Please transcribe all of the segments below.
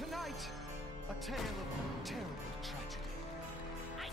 Tonight, a tale of terrible tragedy. I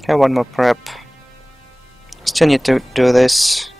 Okay, one more prep. Still need to do this.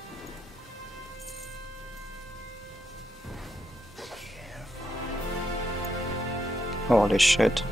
Holy shit.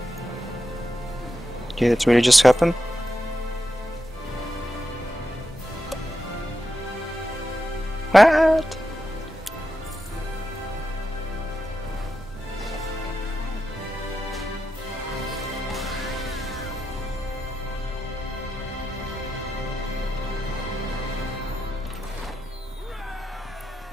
Did it really just happen? What?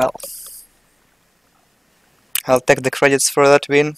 Well, I'll take the credits for that win.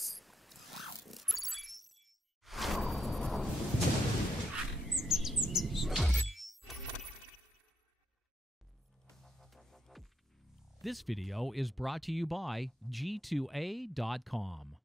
This video is brought to you by G2A.com.